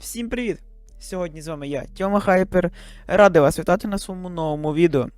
Всім привіт! Сьогодні з вами я, Тьома Хайпер. Радий вас вітати на своєму новому відео.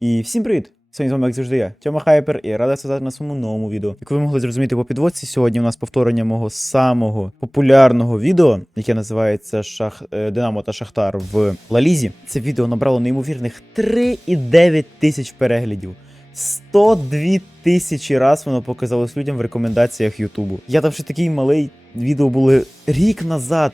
І всім привіт! Сьогодні з вами, як завжди, я, Тьома Хайпер, і радий сказати на своєму новому відео. Як ви могли зрозуміти по підводці, сьогодні у нас повторення мого самого популярного відео, яке називається Шах... е, Динамо та Шахтар в Лалізі. Це відео набрало неймовірних 3,9 тисяч переглядів. 102 тисячі раз воно показалось людям в рекомендаціях Ютубу. Я там ще такий малий відео були рік назад.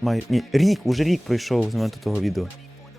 Май... Ні, рік, уже рік пройшов з моменту того відео.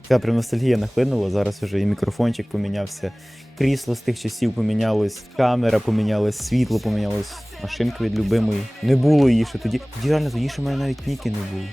Така прям ностальгія нахлинула. Зараз вже і мікрофончик помінявся, крісло з тих часів помінялось, камера помінялась, світло помінялось, машинка від любимої. Не було її ще тоді. Тоді реально тоді ще в мене навіть ніки не було.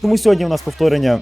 Тому сьогодні у нас повторення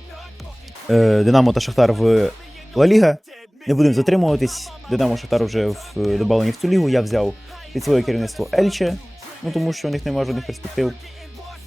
е, Динамо та Шахтар в Ла Ліга. Не будемо затримуватись. Динамо Шахтар вже в, е, добавлені в цю лігу. Я взяв під своє керівництво Ельче, ну тому що у них немає жодних перспектив.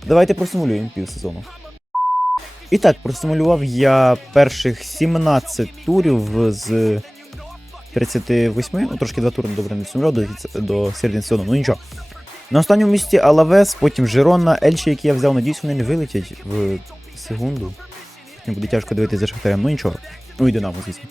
Давайте просимулюємо півсезону. І так, простимулював я перших 17 турів з 38, ну трошки два тури добре не сумляв до, до середини сезону, ну нічого. На останньому місці Алавес, потім Жирона, Ельче, які я взяв, надіюсь, вони не вилетять в секунду. Потім буде тяжко дивитися за Шахтарем, ну нічого. Ну і Динамо, звісно.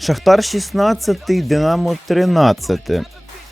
Шахтар 16, Динамо 13.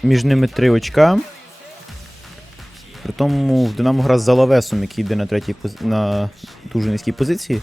Між ними 3 очка. При тому в Динамо гра з Алавесом, який йде на третій пози... на дуже низькій позиції.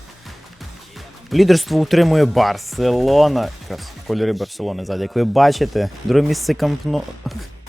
Лідерство утримує Барселона. Якраз кольори Барселони ззаді. Як ви бачите, друге місце Кампно.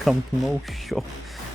Кампно, що?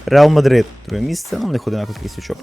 Реал Мадрид. Друге місце, ну, в них одинаково кількість очок.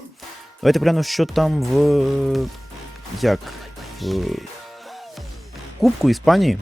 Давайте глянемо, що там в. Як? Кубку Іспанії.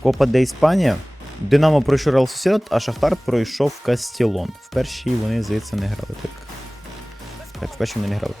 Копа де Іспанія. Динамо пройшов Реал Сосідат, а Шахтар пройшов Кастілон. В першій вони, здається, не грали. Так, так в першій вони не грали.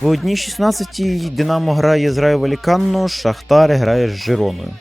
В одній 16-й Динамо грає з Райо Валіканно, Шахтар грає з Жироною.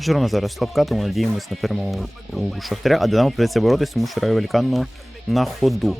Жирона зараз слабка, тому надіємось на перемогу у Шахтаря, а Динамо прийдеться боротись, тому що Райо Валіканно на ходу.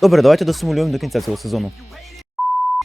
Добре, давайте досимулюємо до кінця цього сезону.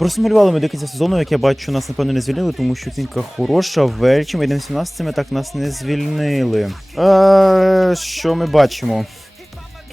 Просимулювали ми до кінця сезону, як я бачу, нас напевно не звільнили, тому що оцінка хороша. Вельчі ми йдемо 17 так нас не звільнили. А, що ми бачимо?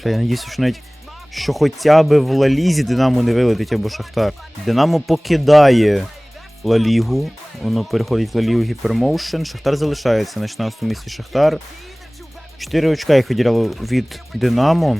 Я надіюся, що навіть що хоча б в Лалізі Динамо не вилетить або Шахтар. Динамо покидає Ла Лігу, воно переходить в Ла Лігу Гіпермоушен. Шахтар залишається на 16 місці Шахтар. 4 очка їх відділяло від Динамо.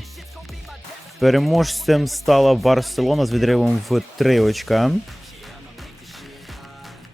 Переможцем стала Барселона з відривом в 3 очка.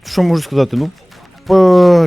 Що можу сказати? Ну,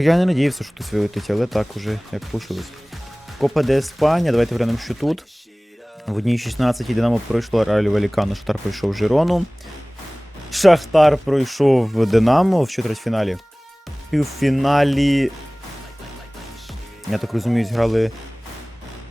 я не надіявся, що хтось вилетить, але так уже як вийшло. Копа де Іспанія, давайте глянемо, що тут. В одній 16 Динамо пройшло Ралі Валікану, Шахтар пройшов Жирону. Шахтар пройшов Динамо в четвертьфіналі. В півфіналі. Я так розумію, зграли.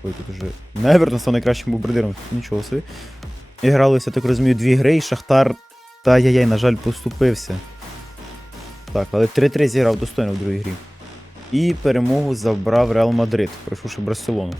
Ой, тут уже. Невертон став найкращим бомбардиром. Нічого собі. І гралися, так розумію, дві гри, і Шахтар. Та яй на жаль, поступився. Так, але 3-3 зіграв достойно в другій грі. І перемогу забрав Реал Мадрид, пройшовши Барселону.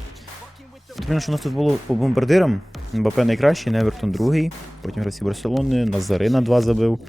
Тому що у нас тут було по бомбардирам. Мбапе найкращий, Невертон другий. Потім гравці Барселони, Назарина 2 забив.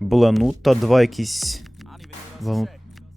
Бланута 2 якісь. Блану-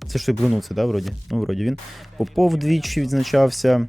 Це що й Блануце, да, вроді? Ну, вроді він. Попов двічі відзначався.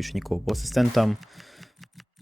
Більше нікого. По асистентам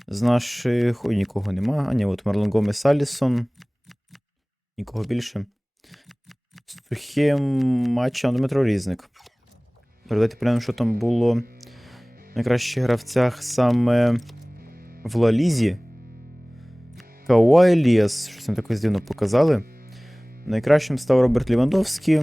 з наших. Ой, нікого нема. А ні, от Марлон Гомес Алісон. Нікого більше. Сухим матчем Дмитро Різник. Передайте прямо, що там було в найкращих гравцях саме в Лалізі. Кауа Еліас. Щось там таке дивно показали. Найкращим став Роберт Лівандовський.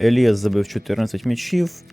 Еліас забив 14 м'ячів.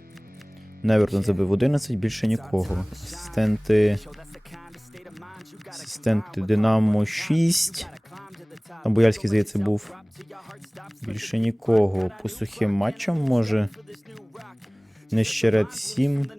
Невертон забив 11, більше нікого. Асистенти. Асистенти Динамо 6. Там Бояльський, здається, був. Більше нікого. По сухим матчам може. Нещерет 7.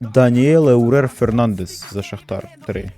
Даніеле Урер Фернандес за Шахтар 3.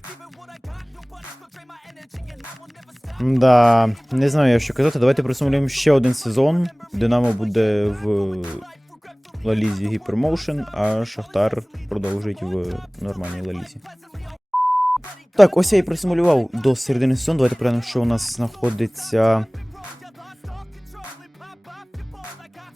Да, не знаю, я що казати. Давайте присумуємо ще один сезон. Динамо буде в Лалізі Гіпермоушен, а Шахтар продовжить в нормальній Лалізі. Так, ось я і присимулював до середини сезону. Давайте поглянемо, що у нас знаходиться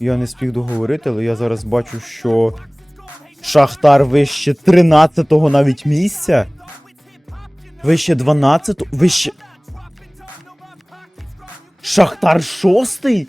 Я не спів договорити, але я зараз бачу, що Шахтар вище 13-го навіть місця. Вище 12-го. Вище. Шахтар шостий?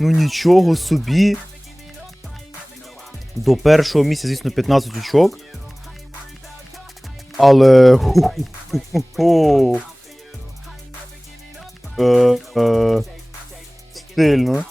Ну нічого собі. До першого місця, звісно, 15 очок. Але. Е, е, сильно.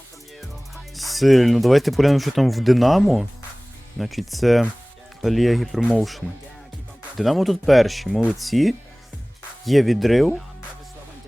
Сильно. Давайте поглянемо, що там в Динамо. Значить, це Алія Гіпермоушен. Динамо тут перші, молодці. Є відрив.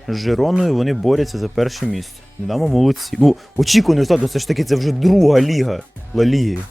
З Жироною вони борються за перше місце. Динамо молодці. Ну, очікуваний результат, це ж таки це вже друга ліга Ла Ліги.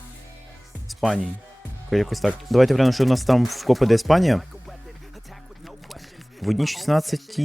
Іспанії. Якось так. Давайте глянемо, що у нас там в Копа де Іспанія. В одній 16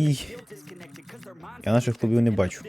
я наших клубів не бачу.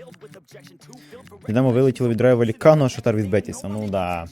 Динамо вилетіло від Райва Лікану, а Шатар від Бетіса. Ну да.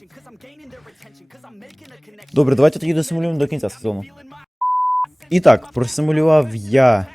Добре, давайте тоді досимулюємо до кінця сезону. І так, просимулював я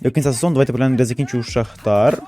до кінця сезону. Давайте поглянемо, де закінчив Шахтар.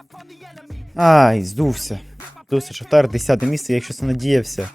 Ай, здувся. Здувся Шахтар, 10 місце, я якщо це надіявся.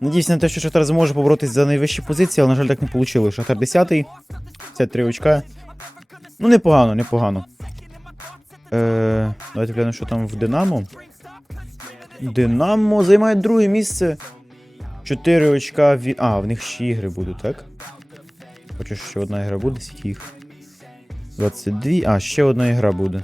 Надіюся на те, що Шахтар зможе поборотись за найвищі позиції, але, на жаль, так не вийшло. Шахтар 10 53 очка. Ну, непогано, непогано. Е, давайте глянемо, що там в Динамо. Динамо займає друге місце. 4 очка від. А, в них ще ігри будуть, так? Хочу, що одна ігра буде, скільки їх? 22. А, ще одна ігра буде.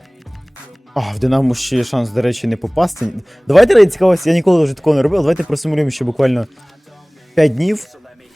А, в Динамо ще є шанс, до речі, не попасти. Давайте ради цікавості, я ніколи вже такого не робив. Давайте просимулюємо ще буквально 5 днів.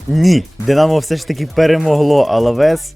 Ні, Динамо все ж таки перемогло Алавес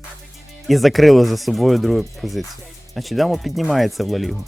і закрило за собою другу позицію. Значить, Динамо піднімається в Ла Лігу.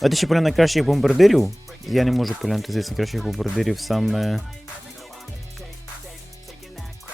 Давайте ще поглянемо найкращих бомбардирів. Я не можу поглянути звідси найкращих бомбардирів саме.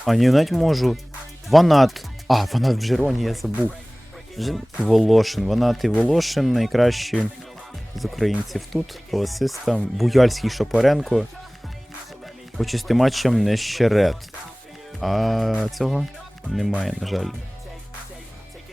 А, ні, навіть можу. Ванат. А, Ванат в Жироні, я забув. Волошин. Ванат і Волошин найкращі з українців тут. По асистам. Буяльський Шопоренко. По чистим матчам Нещерет. А цього немає, на жаль.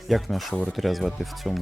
Як нашого воротаря звати в цьому?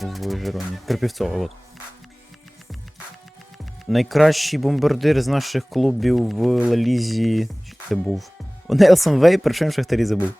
В Жироні? Крипівцова, от. Найкращий бомбардир з наших клубів в Лалізі. Це був? Нелсон Вейпер, що він в Шахтарі забув.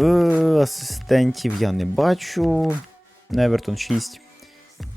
Е, асистентів я не бачу. Невертон 6.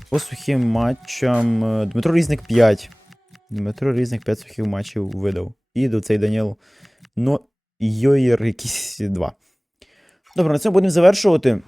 По сухим матчам. е, Дмитро Різник 5. Дмитро Різник 5 сухих матчів видав. І до цей Даніел. Ну, Йоєр якісь 2. Добре, на цьому будемо завершувати.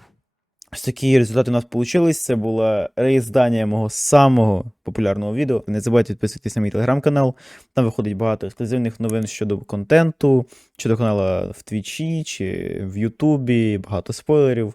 Ось такі результати у нас вийшли. Це була реіздання мого самого популярного відео. Не забувайте підписуватись на мій телеграм-канал. Там виходить багато ексклюзивних новин щодо контенту, щодо каналу в Твічі чи в Ютубі, багато спойлерів,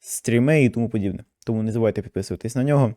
стріми і тому подібне. Тому не забувайте підписуватись на нього.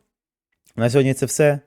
На сьогодні це все.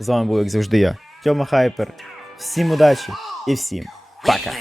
З вами був, як завжди, я, Тьома Хайпер. Всім удачі і всім пока!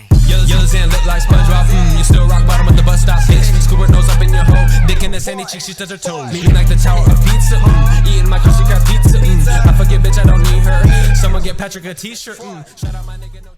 You still rock bottom of the bus stop, bitch. Scuba nose up in your hole. Dick in the sandy cheek, she touch her toes. Meeting like the tower of pizza. Mm, eating my crusty crab pizza. Mm, I forget, bitch, I don't need her. Someone get Patrick a t-shirt. Mm, shout out my nigga. No